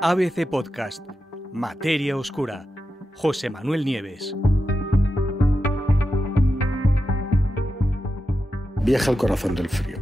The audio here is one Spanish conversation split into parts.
ABC Podcast, Materia Oscura, José Manuel Nieves. Viaja al corazón del frío.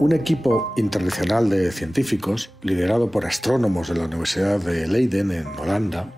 Un equipo internacional de científicos, liderado por astrónomos de la Universidad de Leiden en Holanda,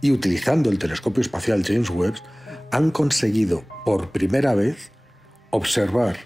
y utilizando el telescopio espacial James Webb, han conseguido por primera vez observar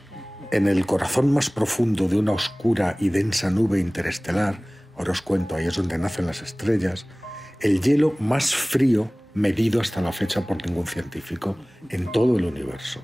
en el corazón más profundo de una oscura y densa nube interestelar, ahora os cuento, ahí es donde nacen las estrellas, el hielo más frío medido hasta la fecha por ningún científico en todo el universo.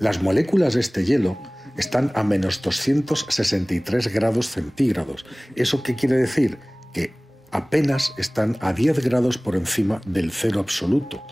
Las moléculas de este hielo están a menos 263 grados centígrados. ¿Eso qué quiere decir? Que apenas están a 10 grados por encima del cero absoluto,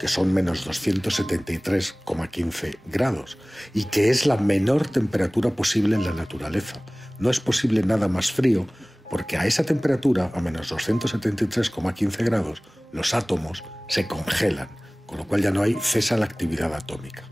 que son menos 273,15 grados, y que es la menor temperatura posible en la naturaleza. No es posible nada más frío, porque a esa temperatura, a menos 273,15 grados, los átomos se congelan, con lo cual ya no hay cesa la actividad atómica.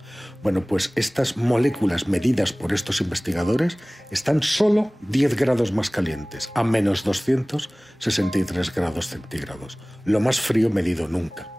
Bueno, pues estas moléculas medidas por estos investigadores están solo 10 grados más calientes, a menos 263 grados centígrados, lo más frío medido nunca.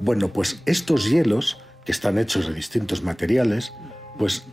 Bueno, pues estos hielos, que están hechos de distintos materiales, pues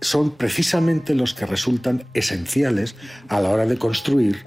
son precisamente los que resultan esenciales a la hora de construir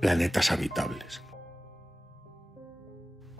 planetas habitables.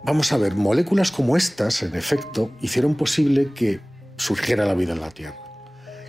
Vamos a ver, moléculas como estas, en efecto, hicieron posible que surgiera la vida en la Tierra.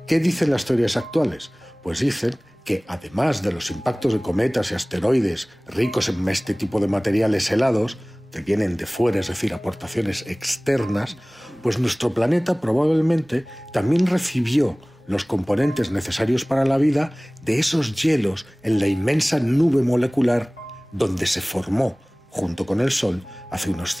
¿Qué dicen las teorías actuales? Pues dicen que además de los impactos de cometas y asteroides ricos en este tipo de materiales helados, que vienen de fuera, es decir, aportaciones externas, pues nuestro planeta probablemente también recibió los componentes necesarios para la vida de esos hielos en la inmensa nube molecular donde se formó, junto con el Sol, hace unos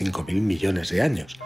5.000 millones de años.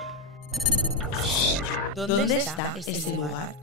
¿Dónde está este lugar?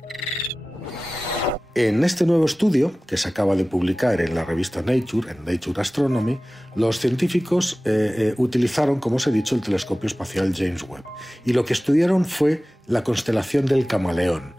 En este nuevo estudio, que se acaba de publicar en la revista Nature, en Nature Astronomy, los científicos eh, eh, utilizaron, como os he dicho, el telescopio espacial James Webb. Y lo que estudiaron fue la constelación del Camaleón,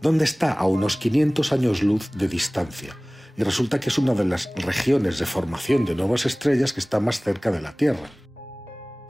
donde está a unos 500 años luz de distancia. Y resulta que es una de las regiones de formación de nuevas estrellas que está más cerca de la Tierra.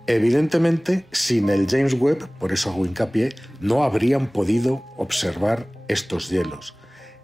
Evidentemente, sin el James Webb, por eso hago hincapié, no habrían podido observar estos hielos.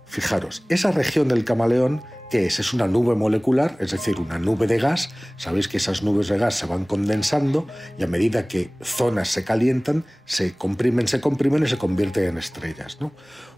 Fijaros, esa región del camaleón, ¿qué es? Es una nube molecular, es decir, una nube de gas. Sabéis que esas nubes de gas se van condensando y a medida que zonas se calientan, se comprimen, se comprimen y se convierten en estrellas. ¿no?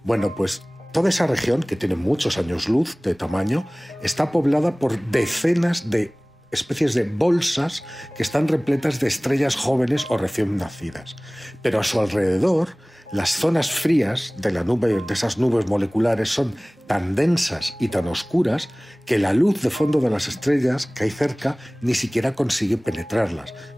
Bueno, pues toda esa región, que tiene muchos años luz de tamaño, está poblada por decenas de especies de bolsas que están repletas de estrellas jóvenes o recién nacidas. Pero a su alrededor, las zonas frías de, de esas nubes moleculares son tan densas y tan oscuras que la luz de fondo de las estrellas que hay cerca ni siquiera consigue penetrarlas.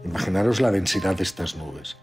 Imaginaros la densidad de estas nubes.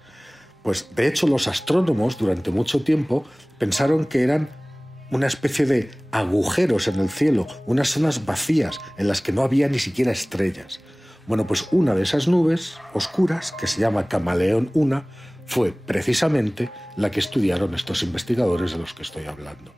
Pues de hecho los astrónomos durante mucho tiempo pensaron que eran una especie de agujeros en el cielo, unas zonas vacías en las que no había ni siquiera estrellas. Bueno, pues una de esas nubes oscuras, que se llama Camaleón 1, fue precisamente la que estudiaron estos investigadores de los que estoy hablando.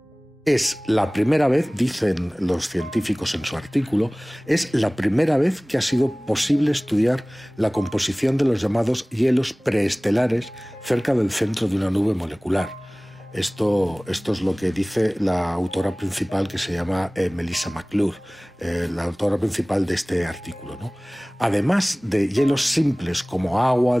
Es la primera vez, dicen los científicos en su artículo, es la primera vez que ha sido posible estudiar la composición de los llamados hielos preestelares cerca del centro de una nube molecular esto, esto es lo que dice la autora principal que se llama eh, Melissa McClure, eh, la autora principal de este artículo. Además de hielos simples como agua,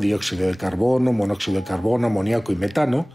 dióxido de carbono, monóxido de carbono, amoníaco y metano,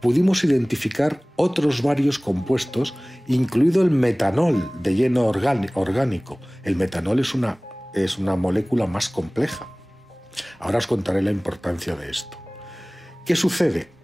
pudimos identificar otros varios compuestos, incluido el metanol de hielo orgánico. El metanol es una, es una molécula más compleja. Ahora os contaré la importancia de esto. ¿Qué sucede?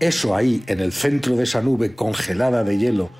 Eso ahí, en el centro de esa nube congelada de hielo,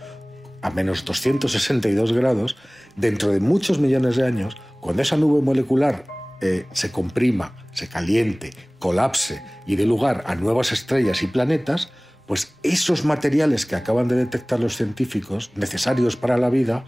a menos 262 grados, dentro de muchos millones de años, cuando esa nube molecular eh, se comprima, se caliente, colapse y dé lugar a nuevas estrellas y planetas, pues esos materiales que acaban de detectar los científicos, necesarios para la vida,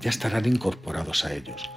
ya estarán incorporados a ellos.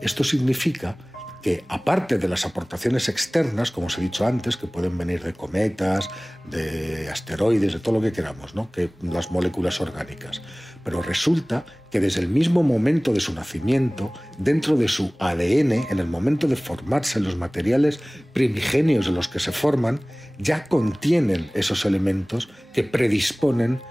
Esto significa que aparte de las aportaciones externas, como os he dicho antes, que pueden venir de cometas, de asteroides, de todo lo que queramos, ¿no? que las moléculas orgánicas, pero resulta que desde el mismo momento de su nacimiento, dentro de su ADN, en el momento de formarse los materiales primigenios de los que se forman, ya contienen esos elementos que predisponen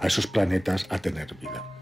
a esos planetas a tener vida.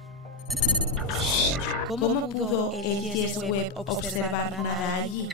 ¿Cómo pudo el James Webb observar nada allí?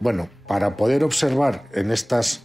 Bueno, para poder observar en estas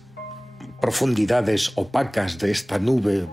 profundidades opacas de esta nube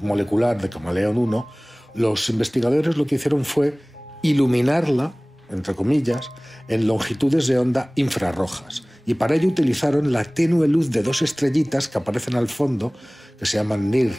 molecular de Camaleón 1, los investigadores lo que hicieron fue iluminarla, entre comillas, en longitudes de onda infrarrojas. Y para ello utilizaron la tenue luz de dos estrellitas que aparecen al fondo, que se llaman NIR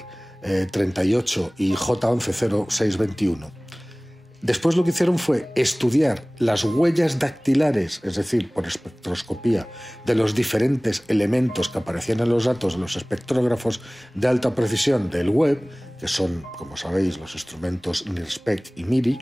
38 y J110621. Después lo que hicieron fue estudiar las huellas dactilares, es decir, por espectroscopía, de los diferentes elementos que aparecían en los datos de los espectrógrafos de alta precisión del web, que son, como sabéis, los instrumentos NIRSPEC y MIRI,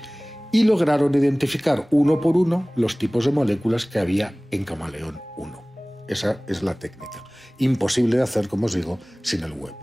y lograron identificar uno por uno los tipos de moléculas que había en Camaleón 1. Esa es la técnica. Imposible de hacer, como os digo, sin el web.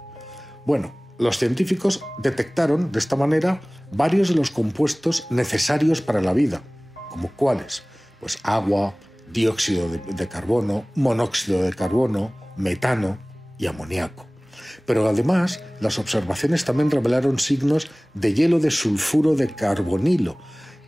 Bueno, los científicos detectaron de esta manera varios de los compuestos necesarios para la vida, como cuáles, pues agua, dióxido de, carbono, monóxido de carbono, metano y amoníaco. Pero además, las observaciones también revelaron signos de hielo de sulfuro de carbonilo,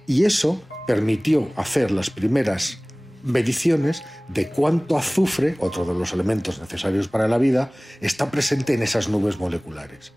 y eso permitió hacer las primeras mediciones de cuánto azufre, otro de los elementos necesarios para la vida, está presente en esas nubes moleculares.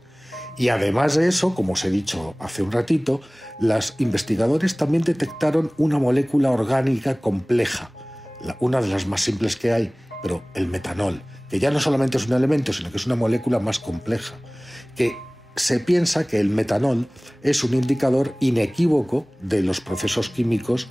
Y además de eso, como os he dicho hace un ratito, los investigadores también detectaron una molécula orgánica compleja, una de las más simples que hay, pero el metanol, que ya no solamente es un elemento, sino que es una molécula más compleja, que se piensa que el metanol es un indicador inequívoco de los procesos químicos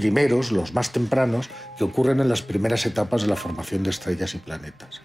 primeros, los más tempranos, que ocurren en las primeras etapas de la formación de estrellas y planetas.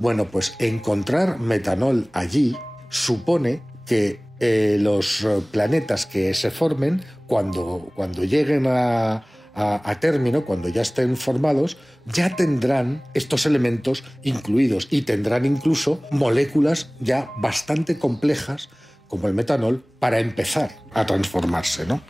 Bueno, pues encontrar metanol allí supone que eh, los eh, planetas que se formen, cuando, cuando lleguen a, a, término, cuando ya estén formados, ya tendrán estos elementos incluidos y tendrán incluso moléculas ya bastante complejas, como el metanol, para empezar a transformarse, ¿no?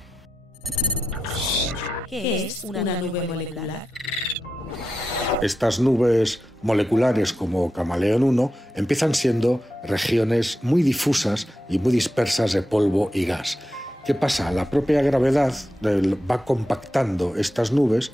¿Qué es una nube molecular? Estas nubes moleculares como Camaleón 1 empiezan siendo regiones muy difusas y muy dispersas de polvo y gas. ¿Qué pasa? La propia gravedad va compactando estas nubes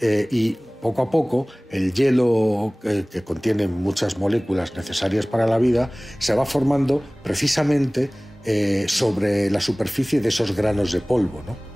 eh, y poco a poco el hielo eh, que contiene muchas moléculas necesarias para la vida se va formando precisamente eh, sobre la superficie de esos granos de polvo. ¿no?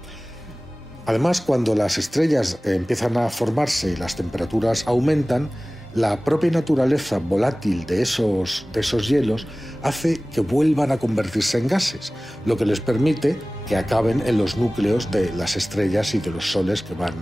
Además, cuando las estrellas empiezan a formarse y las temperaturas aumentan, la propia naturaleza volátil de esos, de esos hielos hace que vuelvan a convertirse en gases, lo que les permite que acaben en los núcleos de las estrellas y de los soles que van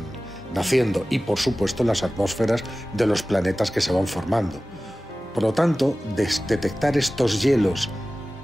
naciendo y por supuesto en las atmósferas de los planetas que se van formando. Por lo tanto, detectar estos hielos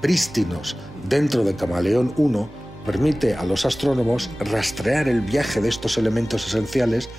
prístinos dentro de Camaleón 1 permite a los astrónomos rastrear el viaje de estos elementos esenciales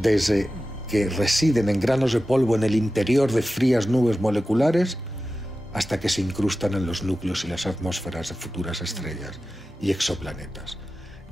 desde que residen en granos de polvo en el interior de frías nubes moleculares hasta que se incrustan en los núcleos y las atmósferas de futuras estrellas y exoplanetas.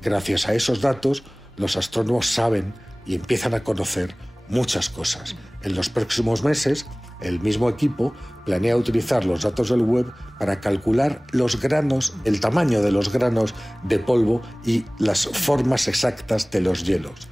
Gracias a esos datos, los astrónomos saben y empiezan a conocer muchas cosas. En los próximos meses, el mismo equipo planea utilizar los datos del web para calcular los granos, el tamaño de los granos de polvo y las formas exactas de los hielos.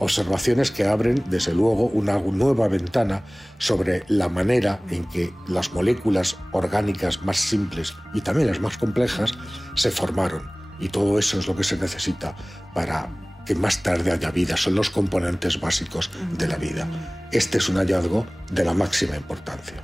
Observaciones que abren, desde luego, una nueva ventana sobre la manera en que las moléculas orgánicas más simples y también las más complejas se formaron. Y todo eso es lo que se necesita para que más tarde haya vida, son los componentes básicos de la vida. Este es un hallazgo de la máxima importancia.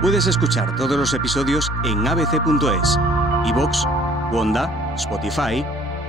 Puedes escuchar todos los episodios en abc.es iVoox, Wanda, Spotify,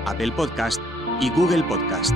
Apple Podcast y Google Podcast.